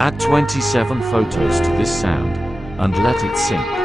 Add 27 photos to this sound and let it sink.